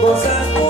gozar com